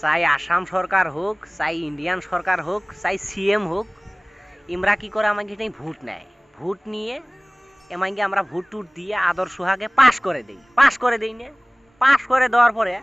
চাই আসাম সরকার হোক, চাই ইন্ডিয়ান সরকার হোক, চাই সিএম হোক, ইমরা কি করে আমাকে এটাই ভোট নেয়? ভোট নিয়ে এমাইকে আমরা ভোট টুট দিয়ে আদর সুহাগে পাস করে দেই। পাস করে দেই না পাস করে দেওয়ার পরে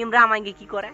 ইমরা আমাকে কি করে?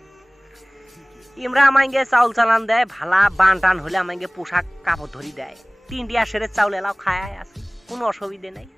ইমরা আমাকে চাউল চালান দেয়, ভালা বান টান হলে আমাকে পোশাক কাপড় ধরি দেয়। তিনটিয়া সেরের চাউল এলাও খায় আছে, কোনো অসুবিধে নেই।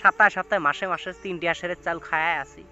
সপ্তাহে সপ্তাহে, মাসে মাসে তিনটিয়া সেরের চাউল খায় আছি।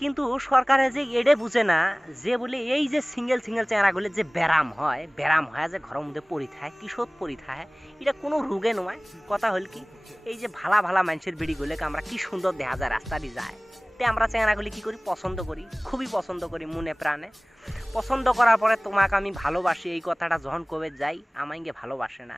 কিন্তু সরকারে যে এডে বুঝে না, যে বলে এই যে সিঙ্গেল সিঙ্গেল চেংড়াগুলো যে ব্যারাম হয় ব্যারাম হয় যে ঘরের মধ্যে পড়ি থাকে কিশোর পড়ি থাকে এটা কোনো রোগে নয়। কথা হল কি, এই যে ভালা ভালা মানুষের বিড়িগুলোকে আমরা কি সুন্দর দেখা যায় রাস্তা দিয়ে যায়। তে আমরা চেংড়াগুলি কি করি? পছন্দ করি, খুবই পছন্দ করি মনে প্রাণে। পছন্দ করার পরে তোমাকে আমি ভালোবাসি, এই কথাটা যখন কবে যাই আমাকে ভালোবাসে না।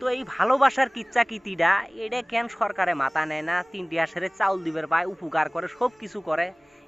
তো এই ভালোবাসার কিচ্ছা কিতিটা এটা কেন সরকারে মাথা নেয় না? তিনটি আসরে চাউল দিবের পায়, উপকার করে সব কিছু করে।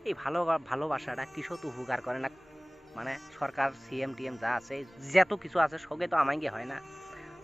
এই ভালো, ভালোবাসাটা কিসত উপকার করে না? মানে সরকার, সিএম, টিএম যা আছে, যত কিছু আছে সবে তো আমাকে হয় না।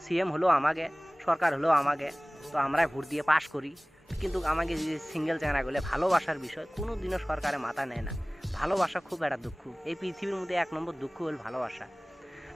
সিএম হলো আমাকে, সরকার হলো আমাকে, তো আমরাই ভোট দিয়ে পাশ করি। কিন্তু আমাকে যে সিঙ্গেল চ্যাংরাগুলো ভালোবাসার বিষয় কোনো দিনও সরকারে মাথা নেয় না। ভালোবাসা খুব একটা দুঃখ। এই পৃথিবীর মধ্যে এক নম্বর দুঃখ হল ভালোবাসা।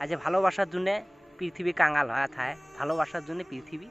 আর যে ভালোবাসার জন্য পৃথিবী কাঙাল হয়ে থাকে। ভালোবাসার জন্য পৃথিবী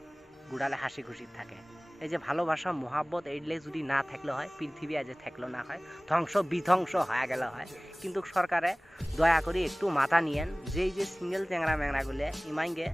গুড়ালে হাসি খুশি থাকে। এই যে ভালোবাসা, মহাব্বত এইগুলো যদি না থাকলে হয়, পৃথিবী আজ থাকল না হয়, ধ্বংস বিধ্বংস হয়ে গেলে হয়। কিন্তু সরকারে দয়া করে একটু মাথা নিয়েন যে এই যে সিঙ্গেল চ্যাংরা ম্যাংরাগুলো ইমাইকে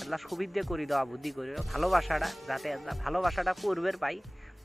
এগুলা সুবিধে করে দেওয়া, বুদ্ধি করে ভালোবাসাটা, যাতে ভালোবাসাটা করবের পাই,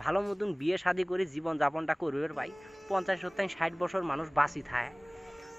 ভালো মতন বিয়ে শাদি করে জীবন যাপনটা করবের পাই, পঞ্চাশ, সত্তর, ষাট বছর মানুষ বাঁচি থাকে।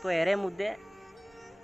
তো এর মধ্যে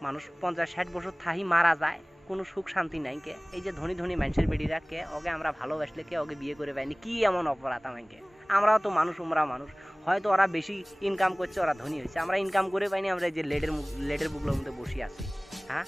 মানুষ পঞ্চাশ ষাট বছর থাহি মারা যায়, কোনো সুখ শান্তি নাই কে। এই যে ধনী ধনী মানুষের বেডিরা কে, ওকে আমরা ভালোবাসলে কে, ওকে বিয়ে করে পাইনি কি এমন অপরাধ আমাকে আমরাও তো মানুষ ওমরাও মানুষ। হয়তো ওরা বেশি ইনকাম করছে, ওরা ধনী হয়েছে। আমরা ইনকাম করে পাইনি, আমরা এই যে লেডের লেডের বুকলোর মধ্যে বসে আছি। হ্যাঁ?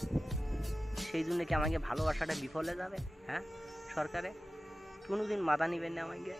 সেই জন্য কি আমাকে ভালোবাসাটা বিফলে যাবে? হ্যাঁ? সরকারে? কোনোদিন মাথা নিবেন না আমাকে